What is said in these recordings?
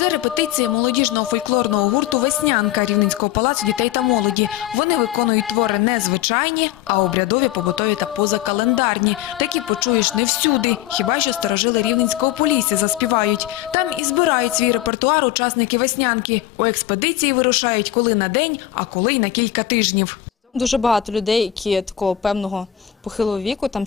репетиції молодіжного фольклорного гурту Веснянка Рівненського палацу дітей та молоді. Вони виконують твори не звичайні, а обрядові, побутові та позакалендарні. Такі почуєш не всюди, хіба що старожили Рівненського полісі заспівають. Там і збирають свій репертуар учасники Веснянки. У експедиції вирушають коли на день, а коли й на кілька тижнів. Дуже багато людей, які такого певного похилого віку, там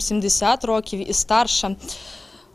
70 років і старше.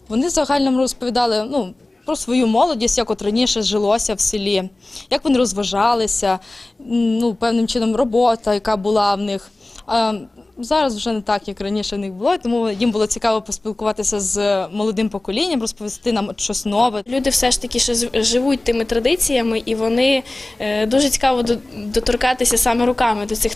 Вони загальному розповідали ну, про свою молодість, як от раніше жилося в селі, як вони розважалися, ну, певним чином робота, яка була в них. А зараз вже не так, як раніше в них було, тому їм було цікаво поспілкуватися з молодим поколінням, розповісти нам щось нове. Люди все ж таки ще живуть тими традиціями, і вони е, дуже цікаво доторкатися саме руками до цих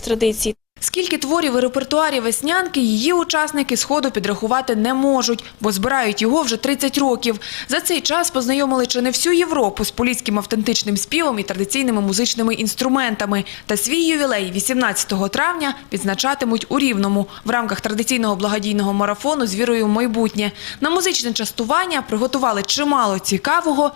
традицій. Скільки творів у репертуарі Веснянки її учасники сходу підрахувати не можуть, бо збирають його вже 30 років. За цей час познайомили чи не всю Європу з поліським автентичним співом і традиційними музичними інструментами. Та свій ювілей 18 травня відзначатимуть у Рівному в рамках традиційного благодійного марафону з вірою в майбутнє. На музичне частування приготували чимало цікавого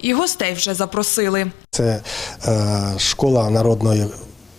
і гостей вже запросили. Це е, школа народної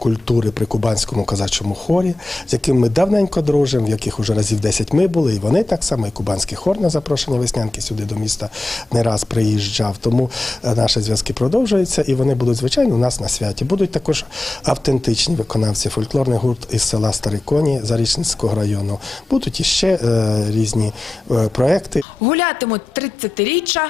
культури при Кубанському козачому хорі, з яким ми давненько дружимо, в яких уже разів 10 ми були, і вони так само, і кубанський хор на запрошення веснянки сюди до міста не раз приїжджав. Тому е, наші зв'язки продовжуються, і вони будуть, звичайно, у нас на святі. Будуть також автентичні виконавці, фольклорний гурт із села Старі Коні Зарічницького району. Будуть іще е, різні е, проекти. Гулятимуть 30-річчя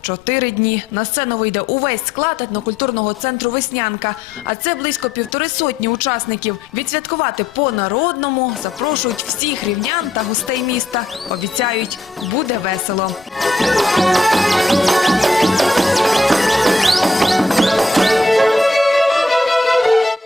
чотири дні. На сцену вийде увесь склад етнокультурного центру «Веснянка». А це близько півтори сотні учасників. Відсвяткувати по-народному запрошують всіх рівнян та гостей міста. Обіцяють, буде весело.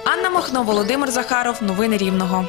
Анна Махно, Володимир Захаров. Новини Рівного.